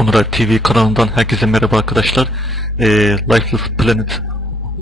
Onuray TV kanalından herkese merhaba arkadaşlar. Ee, Lifeless Planet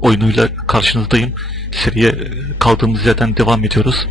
oyunuyla karşınızdayım. Seriye e, kaldığımız yerden devam ediyoruz.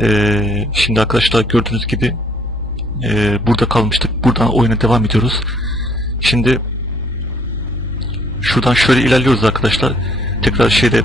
Ee, şimdi arkadaşlar gördüğünüz gibi e, burada kalmıştık. Buradan oyuna devam ediyoruz. Şimdi şuradan şöyle ilerliyoruz arkadaşlar. Tekrar şeyde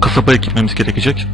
kasabaya gitmemiz gerekecek.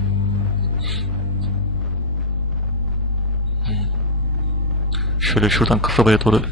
Şöyle şuradan kasabaya doğru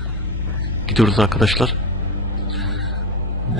gidiyoruz arkadaşlar.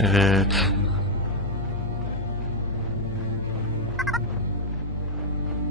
Evet.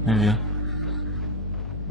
Ne diyor?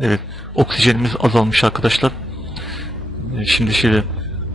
Evet. Oksijenimiz azalmış arkadaşlar. Ee, Şimdi şöyle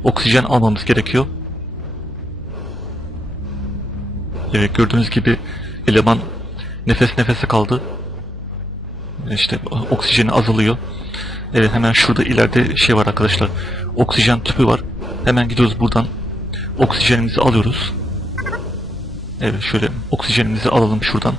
oksijen almamız gerekiyor. Evet gördüğünüz gibi eleman nefes nefese kaldı. İşte oksijeni azalıyor. Evet hemen şurada ileride şey var arkadaşlar. Oksijen tüpü var. Hemen gidiyoruz buradan. Oksijenimizi alıyoruz. Evet şöyle oksijenimizi alalım şuradan.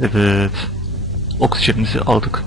Evet. Oksijenimizi aldık.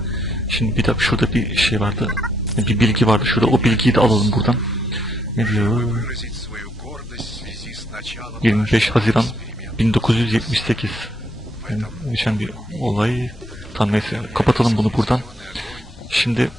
Şimdi bir dakika şurada bir şey vardı. Bir bilgi vardı şurada. O bilgiyi de alalım buradan. Ne diyor? 25 Haziran 1978 yani geçen bir olay. Tam neyse kapatalım bunu buradan. Şimdi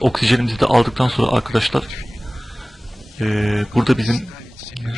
oksijenimizi de aldıktan sonra arkadaşlar ee, burada bizim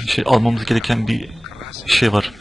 şey almamız gereken bir şey var.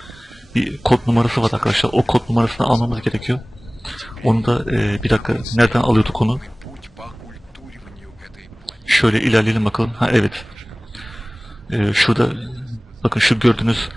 Bir kod numarası var arkadaşlar. O kod numarasını almamız gerekiyor. Onu da e, bir dakika nereden alıyorduk onu? Şöyle ilerleyelim bakalım. Ha evet. Ee, şurada bakın şu gördüğünüz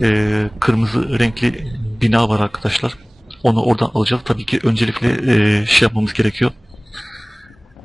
e, kırmızı renkli bina var arkadaşlar. Onu oradan alacağız. Tabii ki öncelikle e, şey yapmamız gerekiyor.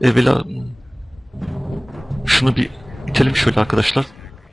Evvela şunu bir itelim şöyle arkadaşlar.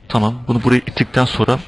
Tamam. Bunu buraya ittikten sonra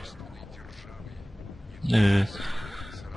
ee,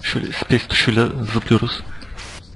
şöyle space tuşuyla zıplıyoruz.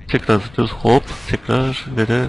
Tekrar zıplıyoruz. Hop. Tekrar ve de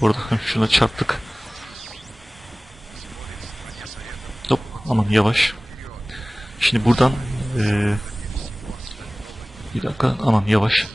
Burada şuna çarptık. Hop aman yavaş. Şimdi buradan eee, bir dakika aman yavaş.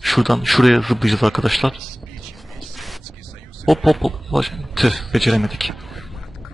Şuradan şuraya zıplayacağız arkadaşlar. Hop hop hop. Yavaş. Tüh beceremedik.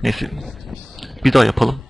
Neyse. Bir daha yapalım.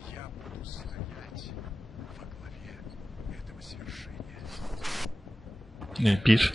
Ee, Bir,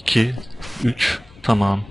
iki, üç. Tamam.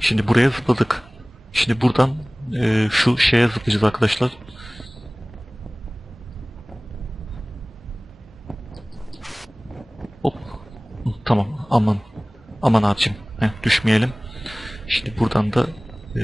Şimdi buraya zıpladık. Şimdi buradan e, şu şeye zıplayacağız arkadaşlar. Hop. Tamam. Aman. Aman abicim. Heh, düşmeyelim. Şimdi buradan da e,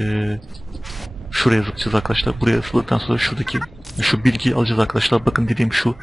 şuraya zıplayacağız arkadaşlar. Buraya zıpladıktan sonra şuradaki şu bilgiyi alacağız arkadaşlar. Bakın dediğim şu.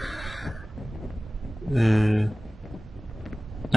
E,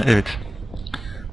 evet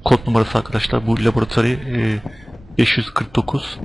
kod numarası arkadaşlar. Bu laboratuvarı e, 549.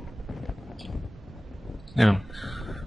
Evet.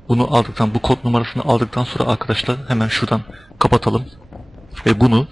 Bunu aldıktan, bu kod numarasını aldıktan sonra arkadaşlar hemen şuradan kapatalım. Ve bunu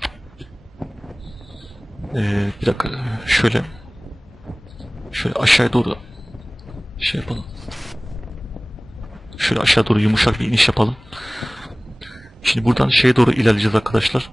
e, bir dakika şöyle şöyle aşağıya doğru şey yapalım. Şöyle aşağı doğru yumuşak bir iniş yapalım. Şimdi buradan şeye doğru ilerleyeceğiz arkadaşlar.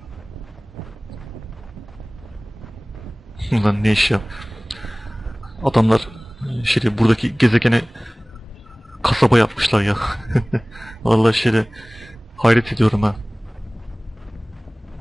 Ulan ne iş ya. Adamlar şeyde buradaki gezegene kasaba yapmışlar ya. Vallahi şeyde hayret ediyorum ha.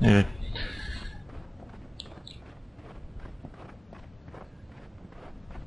Evet.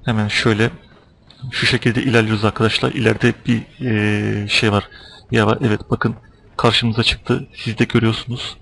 Hemen şöyle şu şekilde ilerliyoruz arkadaşlar. İleride bir eee, şey var. Ya var. Evet bakın karşımıza çıktı. Siz de görüyorsunuz.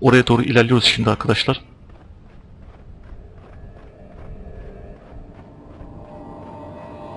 Oraya doğru ilerliyoruz şimdi arkadaşlar.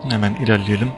Hemen ilerleyelim.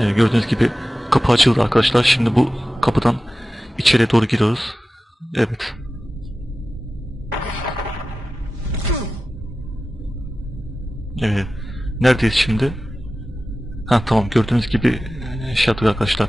Evet, gördüğünüz gibi kapı açıldı arkadaşlar. Şimdi bu kapıdan içeriye doğru giriyoruz. Evet. Evet. Neredeyiz şimdi? Ha tamam gördüğünüz gibi e, şey arkadaşlar.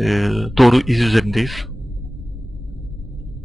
Ee, doğru iz üzerindeyiz.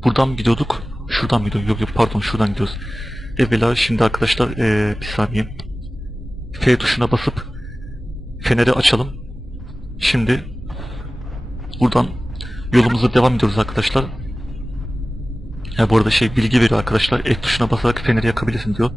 Buradan gidiyorduk? Şuradan mı gidiyorduk? Yok yok pardon şuradan gidiyoruz. Evvela şimdi arkadaşlar eee, bir saniye. F tuşuna basıp feneri açalım. Şimdi buradan yolumuza devam ediyoruz arkadaşlar. Ha bu arada şey bilgi veriyor arkadaşlar. F tuşuna basarak feneri yakabilirsin diyor.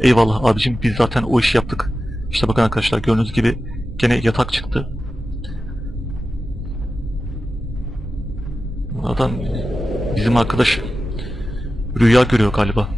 Eyvallah abicim biz zaten o işi yaptık. İşte bakın arkadaşlar gördüğünüz gibi gene yatak çıktı. Adam bizim arkadaş rüya görüyor galiba.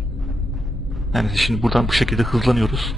Yani şimdi buradan bu şekilde hızlanıyoruz.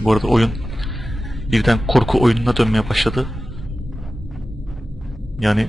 Bu arada oyun birden korku oyununa dönmeye başladı. Yani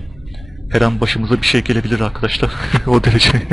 her an başımıza bir şey gelebilir arkadaşlar. o derece.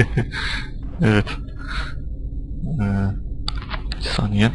evet. Ee, bir saniye.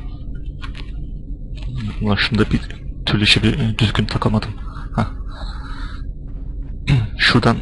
Ulan şunu bir türlü bir e, düzgün takamadım. Şuradan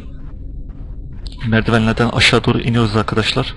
merdivenlerden aşağı doğru iniyoruz arkadaşlar.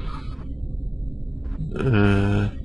Ee,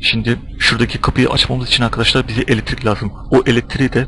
şimdi şuradaki kapıyı açmamız için arkadaşlar bize elektrik lazım. O elektriği de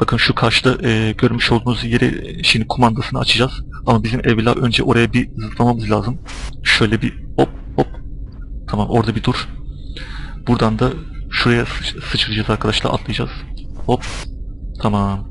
bakın şu karşıda e, görmüş olduğunuz yeri e, şimdi kumandasını açacağız. Ama bizim evvela önce oraya bir zıplamamız lazım. Şöyle bir hop hop. Tamam orada bir dur. Buradan da şuraya sıç- sıçrayacağız arkadaşlar atlayacağız. Hop. Tamam.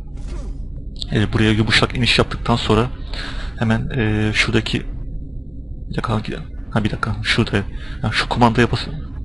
Evet, buraya yumuşak iniş yaptıktan sonra hemen e, şuradaki bir dakika ha bir dakika şurada yani şu kumandaya bas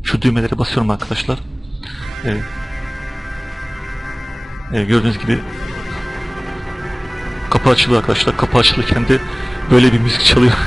şu düğmelere basıyorum arkadaşlar. Evet. Evet, gördüğünüz gibi kapı açılıyor arkadaşlar. Kapı açılırken de böyle bir müzik çalıyor.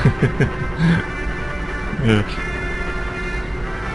evet.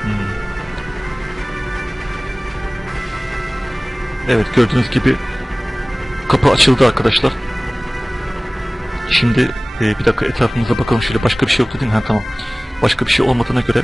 Hmm. Evet gördüğünüz gibi kapı açıldı arkadaşlar. Şimdi e, bir dakika etrafımıza bakalım şöyle başka bir şey yok mi? Ha tamam. Başka bir şey olmadığına göre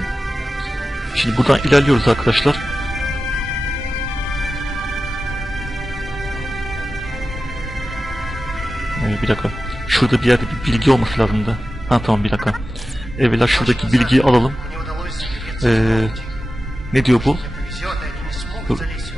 Şimdi buradan ilerliyoruz arkadaşlar. Ee, bir dakika. Şurada bir yerde bir bilgi olması lazım da. Ha tamam bir dakika. Evvela şuradaki bilgiyi alalım. Ee, ne diyor bu?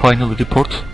Final report.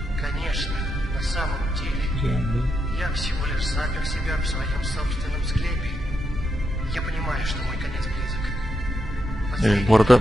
Ee, bu arada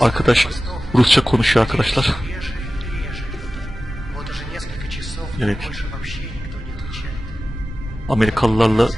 Arkadaş Rusça konuşuyor arkadaşlar. Evet. Amerikalılarla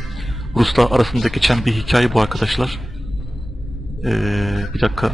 Ruslar arasında geçen bir hikaye bu arkadaşlar. Ee, bir dakika.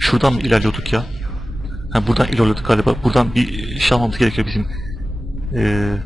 Şuradan mı ilerliyorduk ya? Ha, buradan ilerliyorduk galiba. Buradan bir şey almamız gerekiyor bizim. Ee,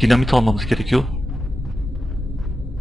dinamit almamız gerekiyor.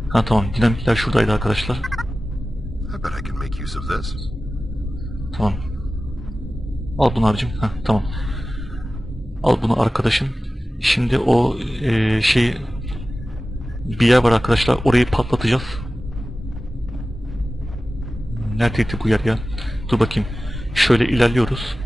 Ha tamam dinamitler şuradaydı arkadaşlar. I bet I can make use of this. Tamam. Al bunu abicim. Ha tamam. Al bunu arkadaşım. Şimdi o e, şeyi bir yer var arkadaşlar. Orayı patlatacağız. Neredeydi bu yer ya? Dur bakayım. Şöyle ilerliyoruz.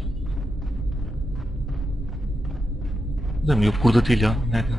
Değil mi? Yok burada değil ya. Nerede?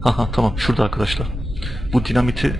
Haha tamam şurada arkadaşlar. Bu dinamiti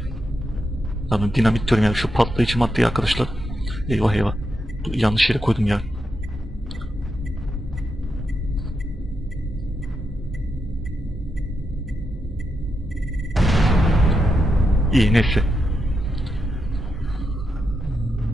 Tamam dinamit diyorum yani şu patlayıcı maddeyi arkadaşlar. Eyvah eyvah. Yanlış yere koydum ya. İyi neyse.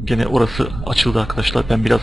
Gene orası açıldı arkadaşlar. Ben biraz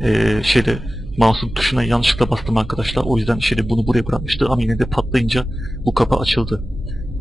eee, şeyde mouse'un tuşuna yanlışlıkla bastım arkadaşlar. O yüzden şeyde bunu buraya bırakmıştı ama yine de patlayınca bu kapı açıldı.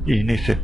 İyi neyse.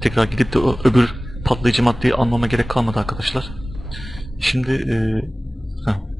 Tekrar gidip de o öbür patlayıcı maddeyi almama gerek kalmadı arkadaşlar. Şimdi ee,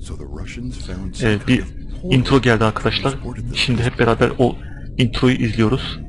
some bir intro geldi arkadaşlar. Şimdi hep beraber o introyu izliyoruz.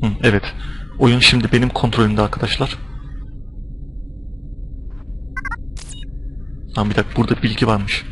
Hı, evet. Oyun şimdi benim kontrolümde arkadaşlar. Tamam bir dakika burada bilgi varmış.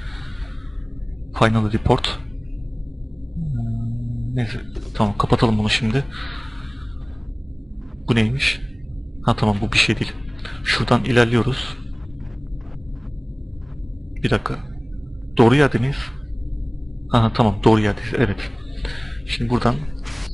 Final report. Neyse tamam kapatalım bunu şimdi. Bu neymiş? Ha tamam bu bir şey değil. Şuradan ilerliyoruz. Bir dakika. Doğru yerde miyiz? Ha tamam doğru yerdeyiz evet. Şimdi buradan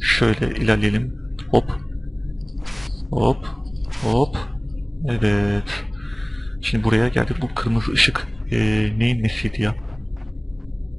şöyle ilerleyelim. Hop. Hop. Hop. Evet. Şimdi buraya geldik. Bu kırmızı ışık ee, neyin nesiydi ya?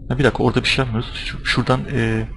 Ha, bir dakika orada bir şey yapmıyoruz. Şu- şuradan ee...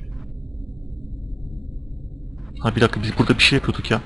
Ha bir dakika biz burada bir şey yapıyorduk ya.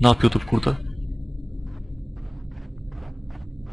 Ne yapıyorduk burada?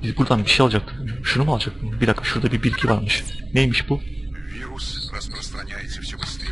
Biz buradan bir şey alacaktık. Şunu mu alacaktık? Bir dakika şurada bir bilgi varmış. Neymiş bu?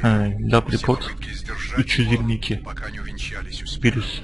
He, lab report 322. Virüs.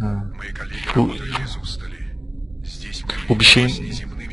Ha. Bu, bu bir şeyin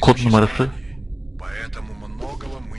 kod numarası.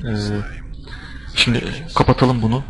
Ee, şimdi kapatalım bunu.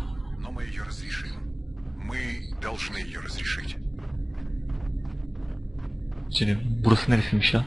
Şimdi burası neresiymiş ya?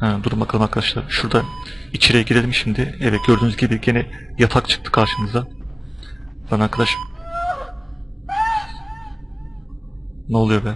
Ha, durun bakalım arkadaşlar. Şurada içeriye girelim şimdi. Evet gördüğünüz gibi gene yatak çıktı karşımıza. Lan arkadaş. Ne oluyor be?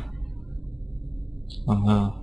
Aha.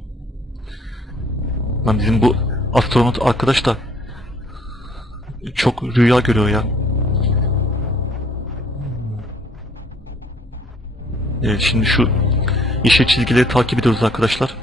Lan bizim bu astronot arkadaş da çok rüya görüyor ya. Evet şimdi şu yeşil çizgileri takip ediyoruz arkadaşlar.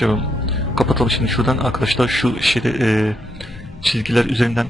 Şey kapatalım şimdi şuradan arkadaşlar şu şeyde e, çizgiler üzerinden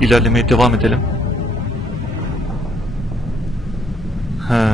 ilerlemeye devam edelim. He.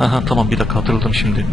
Aha tamam bir dakika hatırladım şimdi.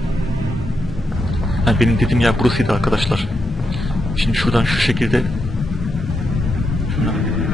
Ha, benim dediğim yer burasıydı arkadaşlar. Şimdi şuradan şu şekilde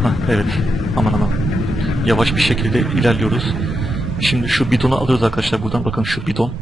Ha, evet. Aman aman. Yavaş bir şekilde ilerliyoruz. Şimdi şu bidonu alıyoruz arkadaşlar buradan. Bakın şu bidon.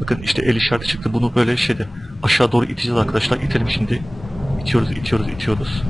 Bakın işte el işareti çıktı. Bunu böyle şeyde aşağı doğru iteceğiz arkadaşlar. İtelim şimdi. İtiyoruz, itiyoruz, itiyoruz.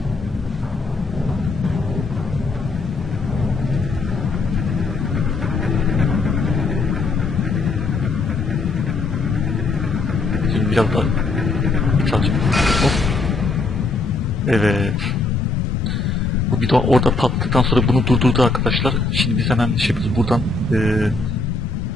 Şimdi biraz daha it alacağım. Hop. Evet. Bu bidon orada patladıktan sonra bunu durdurdu arkadaşlar. Şimdi biz hemen şey yapıyoruz. Buradan eee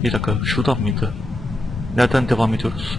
bir dakika şuradan mıydı? Nereden devam ediyoruz?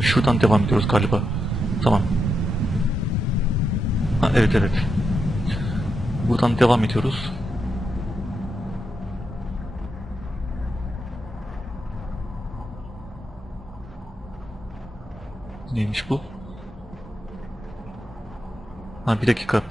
Şuradan devam ediyoruz galiba. Tamam. Ha, evet evet. Buradan devam ediyoruz. Neymiş bu? Ha bir dakika.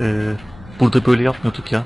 Ee, burada böyle yapmıyorduk ya.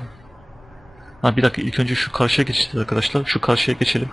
Ha bir dakika ilk önce şu karşıya geçeceğiz arkadaşlar. Şu karşıya geçelim.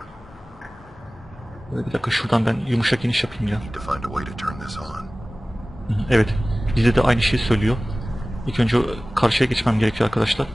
Ee, Bir dakika şuradan ben yumuşak iniş yapayım ya. Evet. Bize de aynı şeyi söylüyor. İlk önce karşıya geçmem gerekiyor arkadaşlar.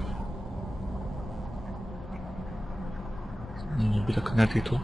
Bir dakika neredeydi o?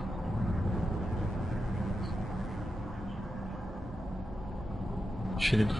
Şöyle dur.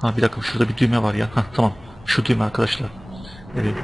Ha bir dakika şurada bir düğme var ya. Ha tamam. Şu düğme arkadaşlar. Evet.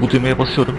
Bu düğmeye basıyorum.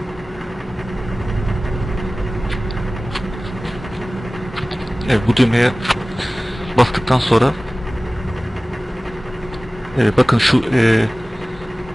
Evet bu düğmeye bastıktan sonra Evet bakın şu e,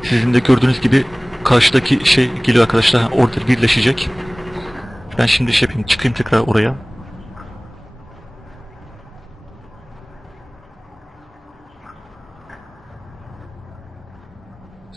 sizin de gördüğünüz gibi karşıdaki şey geliyor arkadaşlar orada birleşecek. Ben şimdi şey yapayım çıkayım tekrar oraya.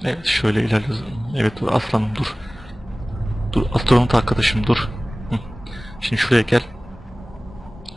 Evet şöyle ilerliyoruz. Evet aslanım dur. Dur astronot arkadaşım dur. Şimdi şuraya gel.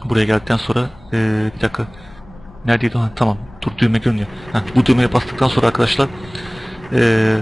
Buraya geldikten sonra eee, bir dakika. Neredeydi? Ha, tamam. Dur düğme görünüyor. Ha, bu düğmeye bastıktan sonra arkadaşlar eee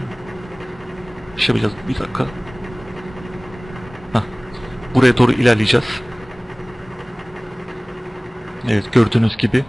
şey yapacağız. Bir dakika. Ha, buraya doğru ilerleyeceğiz. Evet gördüğünüz gibi.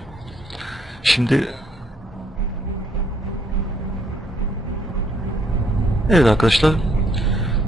Şimdi Evet arkadaşlar.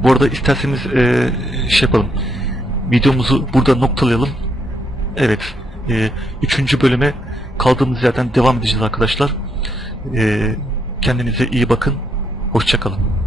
Bu arada isterseniz eee şey yapalım. Videomuzu burada noktalayalım. Evet. E, üçüncü bölüme kaldığımız yerden devam edeceğiz arkadaşlar. E, kendinize iyi bakın. Hoşçakalın.